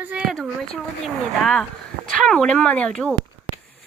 스스의 동물 친구들입니다. 참 오랜만에 하죠.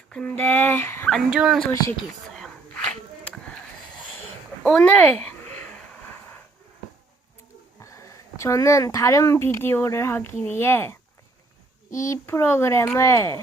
근데 안 좋은 소식이 있어요. 오늘 저는 다른 비디오를 하기 위해 이 프로그램을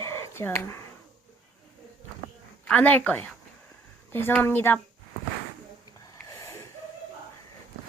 안할 거예요. 죄송합니다.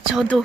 저도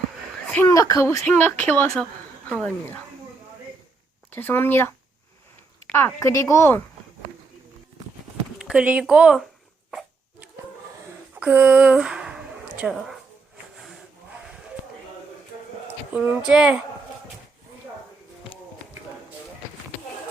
생각하고 생각해와서 한 겁니다. 죄송합니다. 아, 그리고, 그리고, 그, 저, 이제,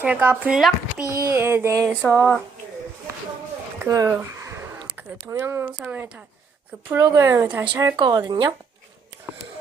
제가 블락비에 대해서 그, 그 동영상을 다, 그 프로그램을 다시 할 거거든요.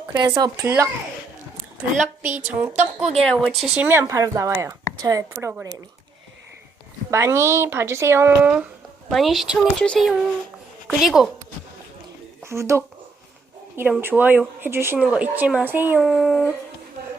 그래서 블락, 블락비 정떡국이라고 치시면 바로 나와요. 저의 프로그램이. 많이 봐주세요. 많이 시청해주세요. 그리고 구독이랑 좋아요 해주시는 거 잊지 마세요.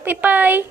빠이빠이.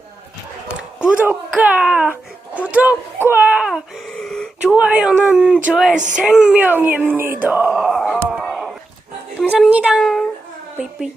구독과 구독과 좋아요는 저의 생명입니다. 감사합니다. 빠이빠이.